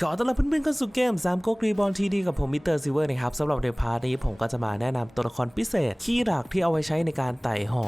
ขอต้อนรับเพื่อนๆเข้าสู่เกม3ก๊กรีบอลทีดีกับผมมิสเตอร์ซิเวอร์นะครับสำหรับในพาร์ทนี้ผมก็จะมาแนะนำตัวละครพิเศษ ขี้หลักที่เอาไว้ใช้ในการไต่หอ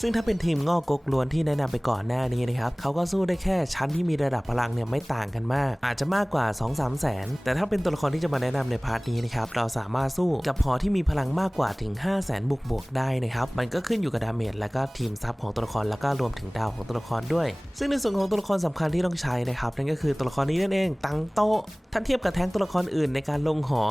ซึ่งถ้าเป็นทีมงอกก๊กล้วนที่แนะนำไปก่อนหน้านี้นะครับเขาก็สู้ได้แค่ชั้นที่มีระดับพลังเนี่ยไม่ต่างกันมาก อาจจะมากกว่า 2-3แสนแต่ถ้าเป็นตัวละครที่จะมาแนะนำในพาร์ทนี้นะครับเราสามารถสู้กับหอที่มีพลังมากกว่าถึง 5 0 0แสนบวกบวกๆได้นะครับมันก็ขึ้นอยู่กับดาเมจและก็ทีมซับของตัวละครแล้วก็รวมถึงดาวของตัวละครด้วย ซึ่งในส่วนของตัวละครสำคัญที่ต้องใช้นะครับนั่นก็คือตัวละครนี้นั่นเองตังโตะถ้าเทียบกับแท้งตัวละครอื่นในการลงหอ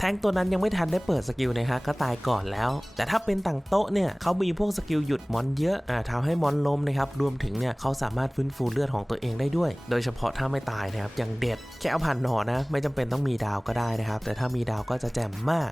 แท้งตัวนั้นยังไม่ทันได้เปิดสกิลนะฮะก็ตายก่อนแล้ว แต่ถ้าเป็นต่างโตะเนี่ยเขามีพวกสกิลหยุดมอนเยอะอ่าทำให้มอนล้มนะครับรวมถึงเนี่ยเขาสามารถฟื้นฟูเลือดของตัวเองได้ด้วย โดยเฉพาะถ้าไม่ตายนะครับอย่างเด็ดแค่เอาผ่านหอนะ ไม่จำเป็นต้องมีดาวก็ได้นะครับแต่ถ้ามีดาวก็จะแจ่มมาก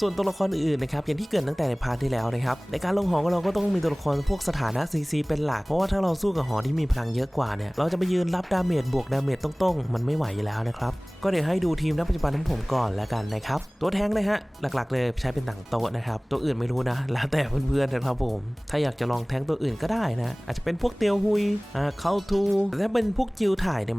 ส่วนตัวละครอื่นๆนะครับอย่างที่เกิดตั้งแต่ในพาร์ทที่แล้วนะครับในการลงหอของเราก็ต้องมีตัวละครพวกสถานะ CC เป็นหลักเพราะว่าถ้าเราสู้กับหอที่มีพลังเยอะกว่าเนี่ยเราจะไปยืนรับดาเมจบวกดาเมจตรงๆมันไม่ไหวอยู่แล้วนะครับก็เดี๋ยวให้ดูทีมณปัจจุบันของผมก่อนแล้วกันนะครับตัวแทงค์นะฮะหลักๆ เลยใช้เป็นต่างโต๊ะนะครับตัวอื่นไม่รู้นะแล้วแต่เพื่อนๆนะครับผมถ้าอยากจะลองแทงตัวอื่นก็ได้นะอาจจะเป็นพวกเตียวฮุยอ่าเข้าทูแต่ถ้าเป็นพวกจิวถ่ายเนี่ย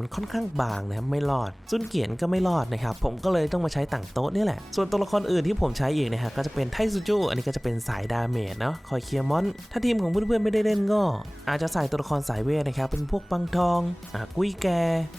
มันค่อนข้างบางนะไม่รอดซุนเกียนก็ไม่รอดนะครับผมก็เลยต้องมาใช้ต่างโต๊ะนี่แหละส่วนตัวละครอื่นที่ผมใช้อีกนะฮะก็จะเป็นไทซูจูอันนี้ก็จะเป็นสายดาเมจเนาะคอยเคลียร์มอน ถ้าทีมของเพื่อนๆไม่ได้เล่นก็ อาจจะใส่ตัวละครสายเวทนะครับเป็นพวกปังทองอ่ากุ้ยแก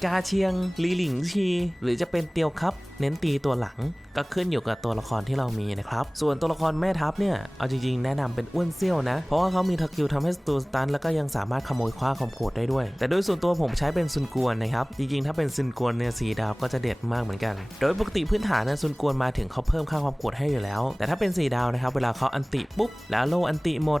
กาเชียงลีหลิงชี หรือจะเป็นเตียวครับ เน้นตีตัวหลังก็ขึ้นอยู่กับตัวละครที่เรามีนะครับ ส่วนตัวละครแม่ทัพเนี่ย เอาจริงๆ แนะนำเป็นอ้วนเซี่ยวนะ เพราะว่าเขามีทักิลทำให้สตูสตันแล้วก็ยังสามารถขโมยคว้าคอมโคดได้ด้วย แต่โดยส่วนตัวผมใช้เป็นซุนกวนนะครับ จริงๆ ถ้าเป็นซุนกวนเนี่ยสีดาวก็จะเด็ดมากเหมือนกัน โดยปกติพื้นฐานนะซุนกวนมาถึงเขาเพิ่มค่าความโกดให้อยู่แล้ว แต่ถ้าเป็นสีดาวนะครับเวลาเขาอันติปุ๊บแล้วโลอันติหมด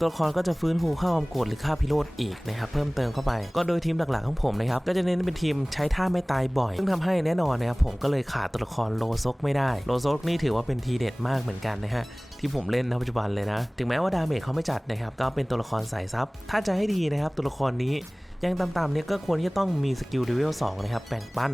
ตัวละครก็จะฟื้นฟูค่าความโกดหรือค่าพิโรธอีกนะครับเพิ่มเติมเข้าไป ก็โดยทีมหลักๆของผมนะครับก็จะเน้นเป็นทีมใช้ท่าไม่ตายบ่อย ซึ่งทำให้แน่นอนนะครับผมก็เลยขาดตัวละครโลซกไม่ได้ โลซกนี่ถือว่าเป็นทีเด็ดมากเหมือนกันนะฮะที่ผมเล่นณปัจจุบันเลยนะ ถึงแม้ว่าดาเมจเขาไม่จัดนะครับก็เป็นตัวละครสายซับถ้าจะให้ดีนะครับตัวละครนี้ยังต่ำๆเนี่ยก็ควรที่จะต้องมีสกิลเลเวล2นะครับแบ่งปั้น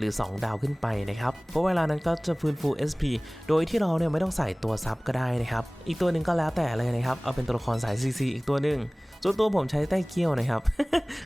หรือ 2 ดาวขึ้นไปนะครับ เพราะเวลานั้นก็จะฟื้นฟู SP โดยที่เราเนี่ยไม่ต้องใส่ตัวซับก็ได้นะครับ อีกตัวหนึ่งก็แล้วแต่เลยนะครับ เอาเป็นตัวละครสาย CC อีกตัวหนึ่งส่วนตัวผมใช้ใต้เกี้ยวนะครับ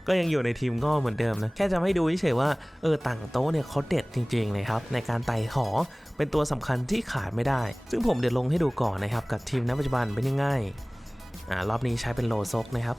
ก็ยังอยู่ในทีมง้อเหมือนเดิมนะ แค่จะให้ดูเฉยๆว่าเออต่างโต๊ะเนี่ยเขาเด็ดจริงๆนะครับในการไต่หอเป็นตัวสำคัญที่ขาดไม่ได้ ซึ่งผมเดี๋ยวลงให้ดูก่อนนะครับกับทีมณปัจจุบันเป็นยังไงอ่ารอบนี้ใช้เป็นโลซกนะครับ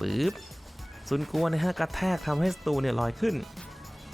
ปึ๊บ ซุนกัวนะฮะกระแทกทำให้สตูเนี่ยลอยขึ้น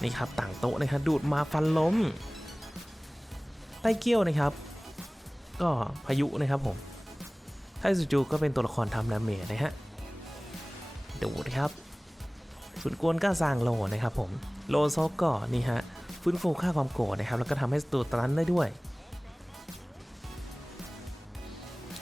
นี่ครับต่างโต๊ะนะครับดูดมาฟันล้มใต้เกี้ยวนะครับ ก็พายุนะครับผมไทซูจูก็เป็นตัวละครทำดาเมจนะฮะดูนะครับสุนกวนก็สร้างโลนะครับผมโลซอกก็นี่ฮะฟื้นฟูค่าความโกรธนะครับ แล้วก็ทำให้สตูตันได้ด้วย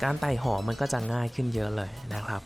การไต่หอมันก็จะง่ายขึ้นเยอะเลยนะครับ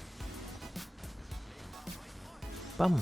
ปั๊ม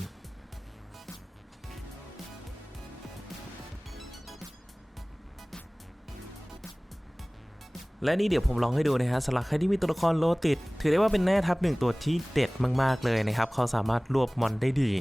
และนี่เดี๋ยวผมลองให้ดูนะฮะสำหรับใครที่มีตัวละครโลติด ถือได้ว่าเป็นแน่ทัพหนึ่งตัวที่เด็ดมาก ๆ เลยนะครับ เขาสามารถรวบมอนได้ดี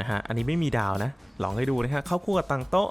นะฮะ อันนี้ไม่มีดาวนะ ลองให้ดูนะฮะ เข้าคู่กับตังโต๊ะ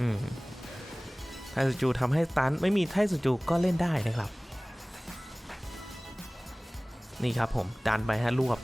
อืม ไทสุจูทำให้ตันไม่มีไทสุจูก็เล่นได้นะครับ นี่ครับผมดันไปฮะรวบ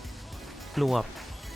รวบ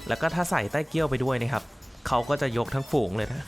แล้วก็ถ้าใส่ใต้เกี้ยวไปด้วยนะครับเขาก็จะยกทั้งฝูงเลยนะ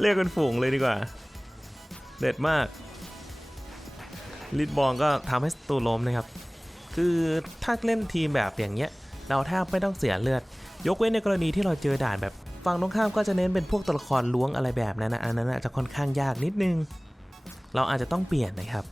เรียกเป็นฝูงเลยดีกว่า เด็ดมากลิดบอลก็ทำให้ตูล้มนะครับ คือถ้าเล่นทีมแบบอย่างเงี้ย เราแทบไม่ต้องเสียเลือด ยกเว้นในกรณีที่เราเจอด่านแบบฝั่งตรงข้ามก็จะเน้นเป็นพวกตัวละครล้วงอะไรแบบนั้นนะอันนั้นจะค่อนข้างยากนิดนึง เราอาจจะต้องเปลี่ยนนะครับ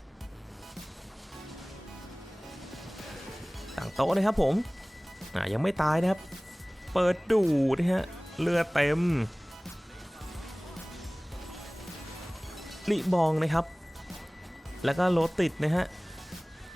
ต่างโต๊ะนะครับผม อ่ายังไม่ตายนะครับ เปิดดูนะฮะเลือดเต็มลิบองนะครับ แล้วก็รถติดนะฮะ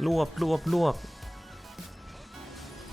รวบรวบรวบ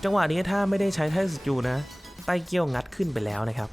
จังหวะนี้ถ้าไม่ได้ใช้ไทสจูนะใต้เกี้ยวงัดขึ้นไปแล้วนะครับ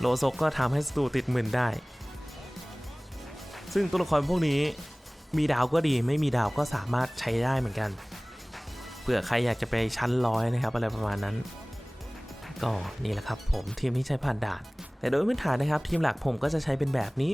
โลซกก็ทำให้สตูติดหมื่นได้ ซึ่งตัวละครพวกนี้มีดาวก็ดีไม่มีดาวก็สามารถใช้ได้เหมือนกัน เผื่อใครอยากจะไปชั้นร้อยนะครับ อะไรประมาณนั้น ก็นี่แหละครับผมทีมที่ใช้ผ่านด่าน แต่โดยพื้นฐานนะครับ ทีมหลักผมก็จะใช้เป็นแบบนี้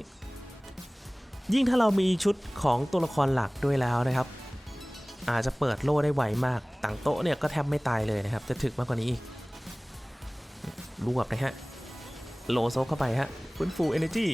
ยิ่งถ้าเรามีชุดของตัวละครหลักด้วยแล้วนะครับ อาจจะเปิดโล่ได้ไวมากตลังโต๊ะเนี่ยก็แทบไม่ตายเลยนะครับ จะถึกมากกว่านี้อีกรวบนะฮะโลโซเข้าไปฮะฟื้นฟูเอเนจี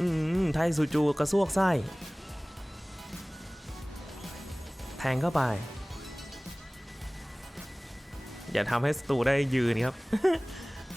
อืมไทซูจูกระซวกไส้ งเข้าไป อย่าทำให้สตูได้ยืนครับ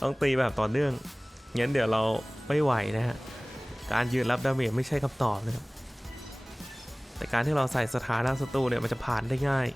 ต้องตีแบบต่อเนื่องงั้นเดี๋ยวเราไม่ไหวนะฮะ การยืนรับดาเมจไม่ใช่คำตอบนะครับ แต่การที่เราใส่สถานะสตูเนี่ยมันจะผ่านได้ง่าย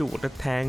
ดูดแแทง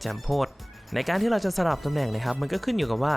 แจมโพดในการที่เราจะสลับตำแหน่งนะครับ มันก็ขึ้นอยู่กับว่า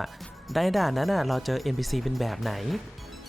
ในด่านนั้นนะเราเจอ NPC เป็นแบบไหน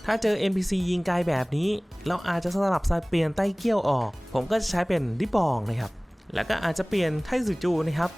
ถ้าเจอ NPC ยิงไกลแบบนี้ เราอาจจะสลับสายเปลี่ยนไต้เกี้ยวออก ผมก็จะใช้เป็นดิบองนะครับ แล้วก็อาจจะเปลี่ยนไทสุจูนะครับ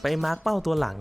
ไปมาร์กเป้าตัวหลัง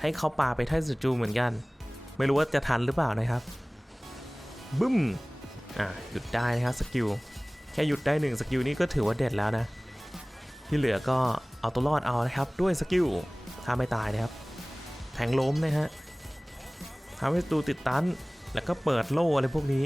ให้เขาปาไปไทสุจูเหมือนกัน ไม่รู้ว่าจะทันหรือเปล่านะครับ บึ้ม อ่าหยุดได้นะครับสกิล แค่หยุดได้หนึ่งสกิลนี้ก็ถือว่าเด็ดแล้วนะ ที่เหลือก็เอาตัวรอดเอานะครับ ด้วยสกิลถ้าไม่ตายนะครับ แทงล้มนะฮะทำให้ตูติดตัน แล้วก็เปิดโล่อะไรพวกนี้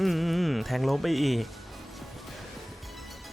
อืมแทงล้มไปอีก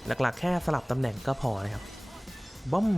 หลักๆ แค่สลับตำแหน่งก็พอนะครับบ้อม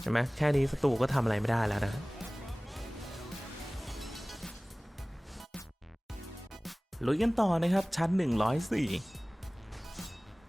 เห็นไหมแค่นี้ศัตรูก็ทำอะไรไม่ได้แล้วนะลุยกันต่อนะครับ ชั้น 104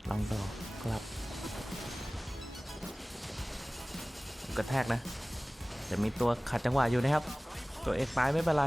ลองต่อครับกระแทกนะ แต่มีตัวขัดจังหวะอยู่นะครับ ตัวเอกตายไม่เป็นไร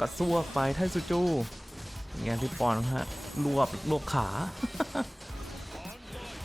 กระซวกไปไทซูจูงานที่ปอนฮะรวบรวบขา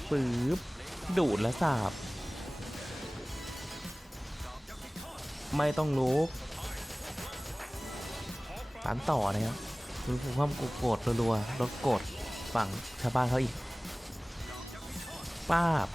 ปื๊บดูดและสาบ ไม่ต้องลุกตันต่อนะครับรู้สึกความโกรธรัวๆแล้วโกรธฝั่งชาวบ้านเขาอีกป้าบ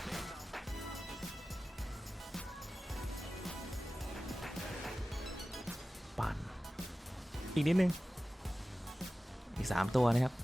อีกนิดนึง อีกสามตัวนะครับ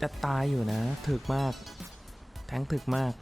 จะตายอยู่นะถึกมาก แทงถึกมาก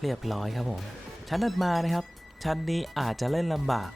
เรียบร้อยครับผม ชั้นถัดมานะครับ ชั้นนี้อาจจะเล่นลำบาก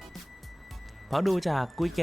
เพราะดูจากกุ้ยแก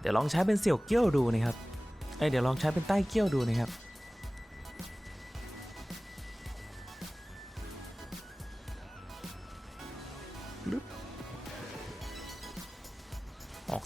เดี๋ยวลองใช้เป็นเสี่ยวเกี้ยวดูนะครับ เอ้ยเดี๋ยวลองใช้เป็นใต้เกี้ยวดูนะครับ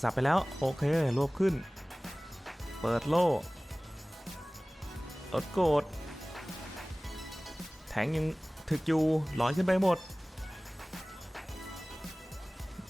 สับไปแล้ว โอเค รวบขึ้น เปิดโล่ลดโกดแทงยังถึกอยู่ลอยขึ้นไปหมด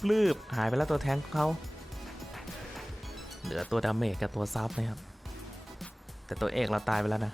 ปลืบหายไปแล้วตัวแทงของเขา เหลือตัวดาเมจกับตัวซับนะครับ แต่ตัวเอกเราตายไปแล้วนะ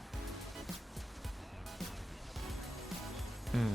อืม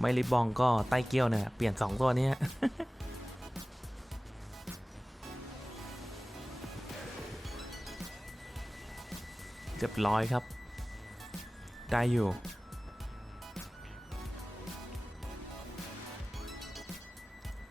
ไม่ริบบองก็ใต้เกี้ยวเนี่ย เปลี่ยน2ตัวเนี้ รียบร้อยครับ ได้อยู่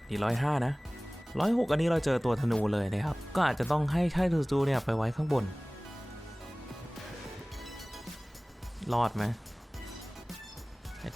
นี่ร้อยห้านะร้อยหกอันนี้เราเจอตัวธนูเลยนะครับ ก็อาจจะต้องให้ไททูจูเนี่ยไปไว้ข้างบน รอดไหม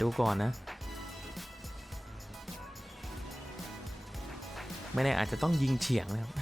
ดูก่อนนะ ไม่แน่อาจจะต้องยิงเฉียงนะครับ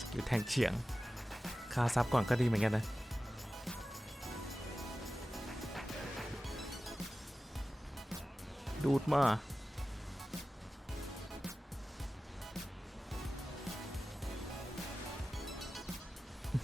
สกิลแทงเฉียงคาซับก่อนก็ดีเหมือนกันนะ ดูดมา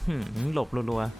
หือหลบรัวๆ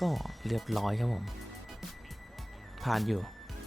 ก็เรียบร้อยครับผม ผ่านอยู่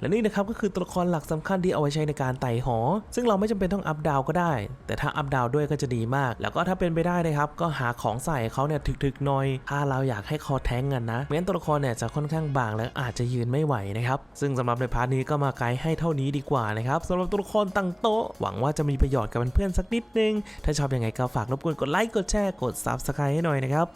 และนี่นะครับก็คือตัวละครหลักสำคัญที่เอาไว้ใช้ในการไต่หอ ซึ่งเราไม่จำเป็นต้องอัพดาวก็ได้ แต่ถ้าอัพดาวด้วยก็จะดีมาก แล้วก็ถ้าเป็นไปได้นะครับก็หาของใส่เขาเนี่ยถึกๆหน่อย ถ้าเราอยากให้คอแท้งกันนะไม่งั้นตัวละครเนี่ยจะค่อนข้างบางและอาจจะยืนไม่ไหวนะครับซึ่งสำหรับในพาร์ทนี้ก็มาไกด์ให้เท่านี้ดีกว่านะครับสำหรับตัวละครตั้งโต๊ะหวังว่าจะมีประโยชน์กับเพื่อนๆสักนิดนึง ถ้าชอบยังไงก็ฝากรบกวนกดไลค์กดแชร์กด subscribe ให้หน่อยนะครับ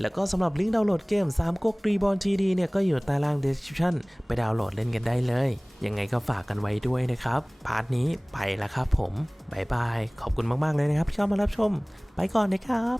แล้วก็สำหรับลิงก์ดาวน์โหลดเกม3ก๊กรีบอลทีดีเนี่ยก็อยู่ใต้ล่าง description ไปดาวน์โหลดเล่นกันได้เลยยังไงก็ฝากกันไว้ด้วยนะครับ พาร์ทนี้ไปแล้วครับผมบายบาย ขอบคุณมาก ๆ เลยนะครับที่เข้ามารับชม ไปก่อนนะครับ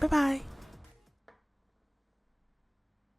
บ๊ายบาย